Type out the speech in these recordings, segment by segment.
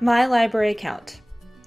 My Library Account.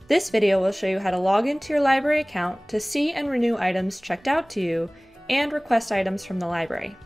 This video will show you how to log into your library account to see and renew items checked out to you and request items from the library.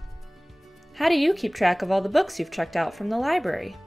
How do you keep track of all the books you've checked out from the library?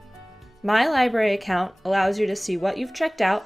My Library Account allows you to see what you've checked out,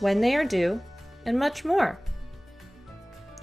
when they are due, and much more.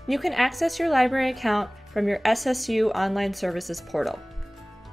You can access your library account from your SSU Online Services portal.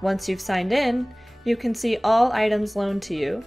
Once you've signed in, you can see all items loaned to you,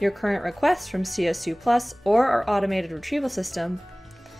your current requests from CSU Plus or our automated retrieval system,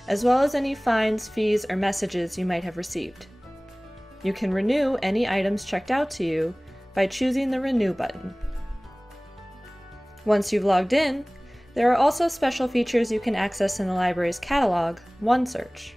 as well as any fines, fees, or messages you might have received. You can renew any items checked out to you by choosing the Renew button. Once you've logged in, there are also special features you can access in the library's catalog, OneSearch.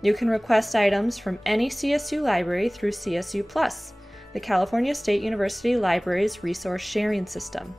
You can request items from any CSU library through CSU Plus, the California State University Libraries Resource Sharing System.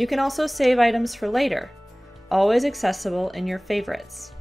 You can also save items for later, always accessible in your favorites.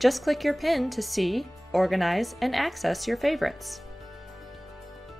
Just click your pin to see, organize, and access your favorites.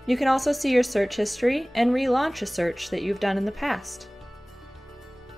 You can also see your search history and relaunch a search that you've done in the past.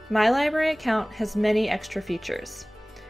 My Library account has many extra features,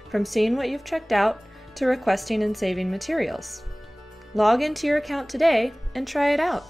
from seeing what you've checked out to requesting and saving materials. Log into your account today and try it out.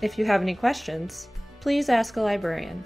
If you have any questions, please ask a librarian.